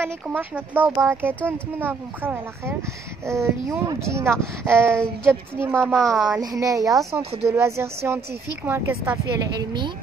عليكم ورحمة الله وبركاته. نتمنى راكم بخير وعلى خير. آه، اليوم جينا آه، جبت لي ماما لهنايا centre de loisirs scientifiques مركز الترفيه العلمي.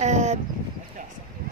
آه،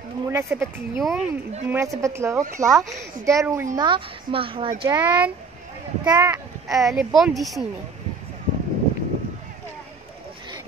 بمناسبة اليوم بمناسبة العطلة داروا لنا مهرجان تاع les bandes dessinées.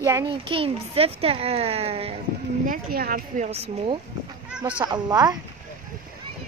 يعني كاين بزاف تاع الناس اللي يعرفوا يرسموا. ما شاء الله.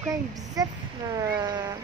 وكاين بزاف آه،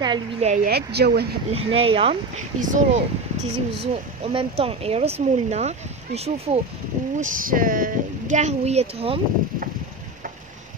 تاع الولايات. جاو لهنايا يزوروا تيزيوزو أو ميم طون يرسموا لنا نشوفوا واش آه، كاع هويتهم.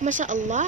ما شاء الله.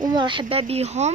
ومرحبا بهم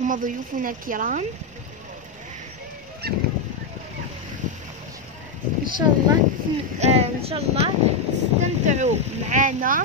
هما ضيوفنا الكرام. إن شاء الله آه، إن شاء الله تستمتعوا معنا.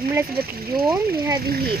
بمناسبة اليوم لهذه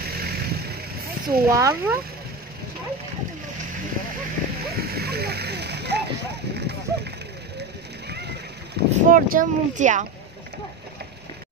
الصور. فرجة ممتعة.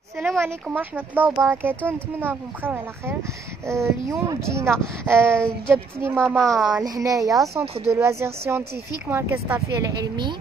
السلام عليكم ورحمة الله وبركاته. نتمنى راكم بخير وعلى خير. آه، اليوم جينا آه، جبت لي ماما لهنايا centre de loisirs scientifiques مركز الترفيه العلمي.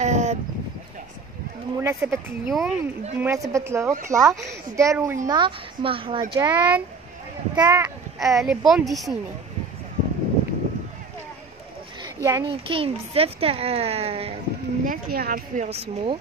آه، بمناسبة اليوم بمناسبة العطلة داروا لنا مهرجان تاع آه، les bandes dessinées. يعني كاين بزاف تاع آه، الناس اللي يعرفوا يرسموا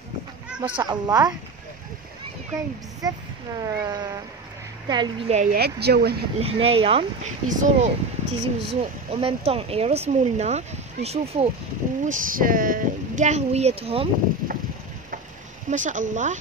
ما شاء الله. وكاين بزاف آه، تاع الولايات جاو لهنايا يزوروا تيزيوزو أو ميم طون يرسموا لنا نشوفوا واش كاع هويتهم ما شاء الله.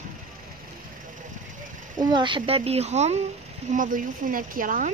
ومرحبا بهم. هما ضيوفنا الكرام.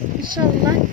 إن شاء الله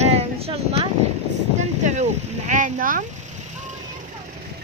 آه، إن شاء الله تستمتعوا معنا.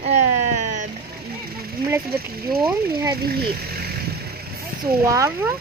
آه، بمناسبة اليوم لهذه الصور.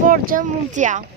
فرجة ممتعة.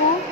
شوفوا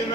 Il y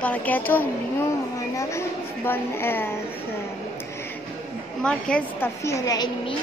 وبركاته. اليوم أنا في, بن... آه، في مركز الترفيه العلمي.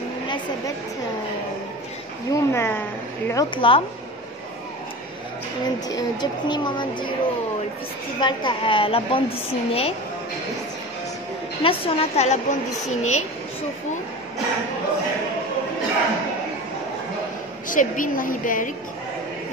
بمناسبة آه، يوم آه، العطلة جبتني ماما نديرو ال festival تاع la bande dessinée national تاع la bande dessinée شوفوا شابين الله يبارك.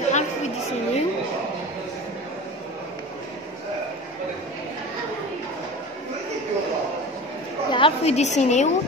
يعرفوا يديسينيو يعرفوا يديسينيو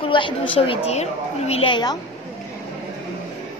كل واحد هو يدير في الولاية.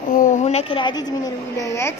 وهناك العديد من الولايات.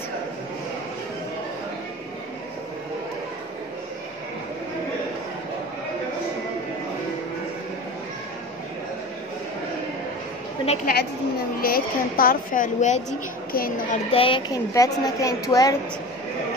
هناك العديد من الولايات. كاين طرف الوادي كاين غرداية كاين باتنا كاين توارد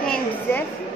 كاين بزاف.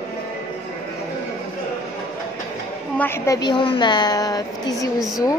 ومرحبا بهم آه، في تيزي وزو.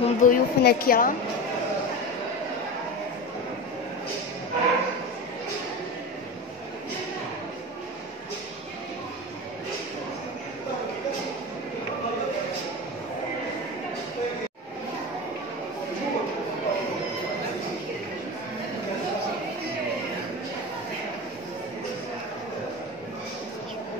هم ضيوفنا الكرام.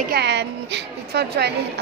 هذا كاع يتفرجوا عليه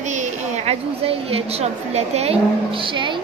هذه عجوزة تشرب في اللاتاي في الشاي.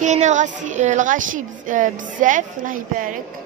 كاين الغاشي الغاشي بز- بزاف الله يبارك.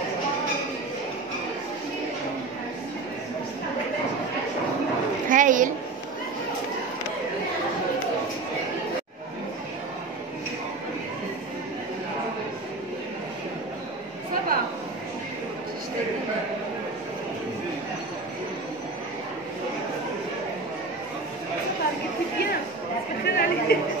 Dale.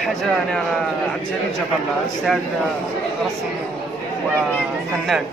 اول حاجة أنا عبد الجليل جبر الله أستاذ رسم وفنان.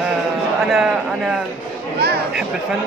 آه، أنا أنا أحب الفن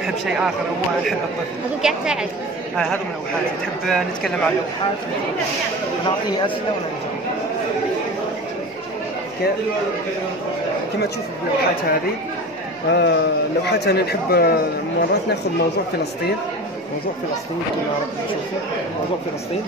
أحب شيء آخر هو أحب الطفل. هذو كاع تاعك آه هذا من اللوحات تحب نتكلم عن اللوحات نعطيه أسئلة ولا نجاوب؟ كما تشوف اللوحات هذه آه، لوحات أنا نحب مرات ناخذ موضوع فلسطين. موضوع فلسطين كما راكم تشوفوا موضوع فلسطين.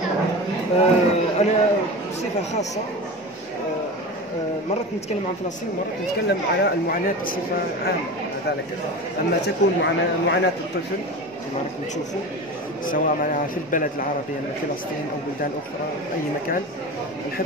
آه، أنا بصفة خاصة آه، آه، مرات نتكلم عن فلسطين ومرات نتكلم على المعاناة بصفة عامة ذلك. أما تكون معانا- معاناة الطفل كما راكم تشوفوا سواء في البلد العربي يعني فلسطين أو بلدان أخرى أي مكان نحب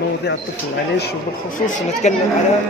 مواضيع الطفل. معليش وبالخصوص نتكلم على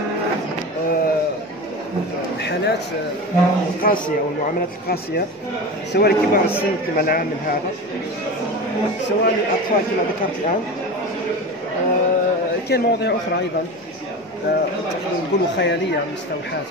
الحالات آه، القاسية أو المعاملات القاسية سواء لكبار السن كما العامل هذا سواء للأطفال كما ذكرت الآن. آه، كاين مواضيع أخرى أيضا آه، نقولوا خيالية مستوحاه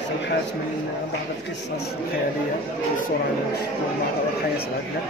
مستوحاه من بعض القصص الخيالية الصورة بعض الحياة العادله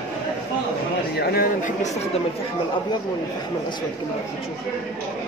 هذه أنا نحب نستخدم الفحم الأبيض والفحم الأسود كما آه،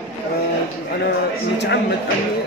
أنا متعمد اني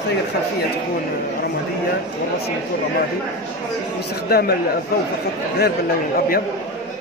نخير خلفيه تكون رمادية والرسم يكون رمادي. واستخدام الضوء فقط غير باللون الأبيض.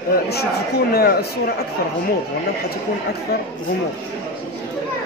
آه، باش تكون الصورة أكثر غموض واللوحه تكون أكثر غموض.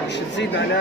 باش تزيد على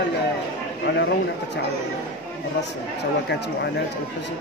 على الرونق تاع الرسم سواء كانت معاناة أو حزن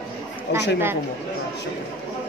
أو شيء من. الغموض شكرا.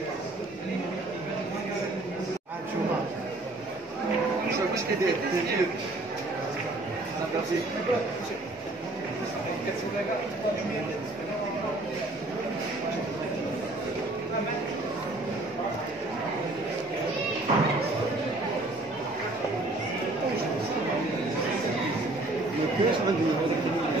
Deus,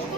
すい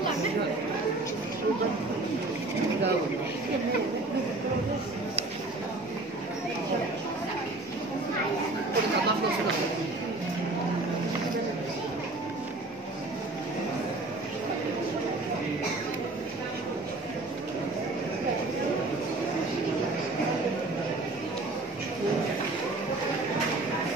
ません。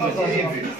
inclusive.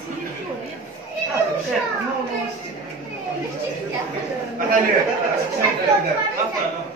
Natália, tá a senhora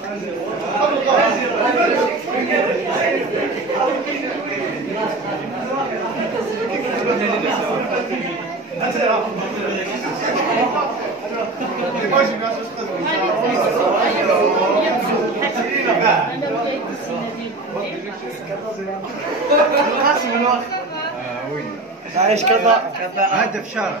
عايش كذا كذا هدف شارع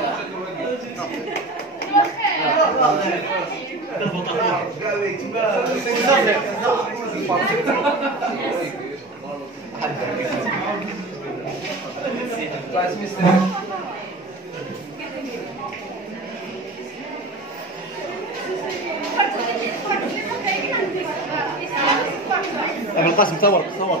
أبو القاسم صور صور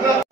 you.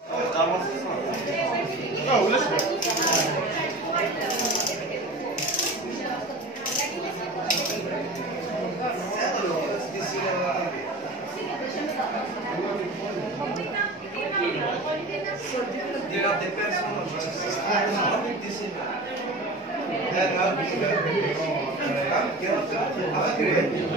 des personnes avec des sénats.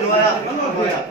Voilà, voilà, voilà.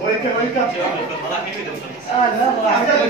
وينك وينك؟ لا لا لا لا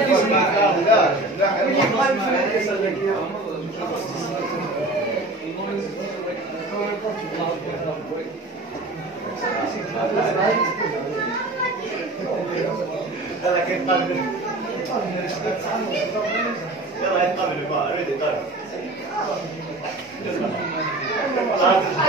لا لا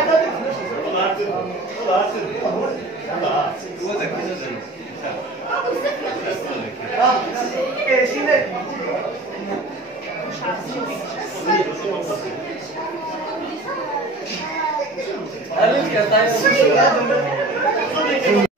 لا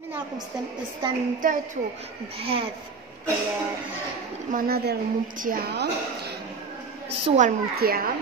منكم استم- استمتعتوا بهذه المناظر الممتعة الصور الممتعة.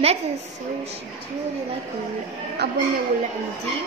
وما تنسوش ديروا like abonnez-vous ولا عندي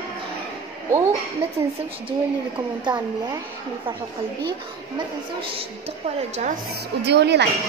وما تنسوش ديروا les commentaires ملاح يفرحوا قلبي وما تنسوش تدقوا على الجرس وديروا les likes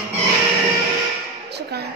شكرا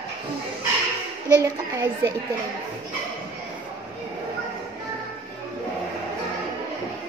إلى اللقاء اعزائي التلاميذ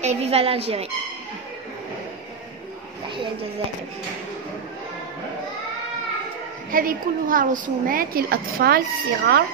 Et vive l'Algérie. تحيا الجزائر. هذه كلها رسومات للأطفال الصغار.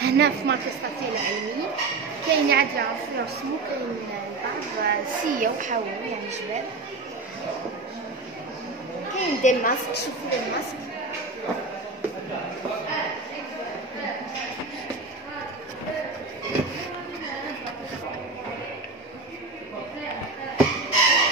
هنا في مركز ترفيه العلمي كاين عاد يعرفوا يرسموا كاين البعض سيا وحاولوا يعني شباب كاين دي ماسك شوفوا دي ماسك.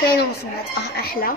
كاين رسومات آه أحلى.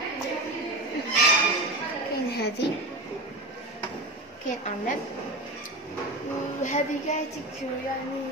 كاين هذه. كاين ارنب وهذه قاعدتك يعني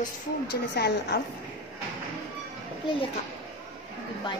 وصفوا جلس على الأرض. إلى اللقاء. باي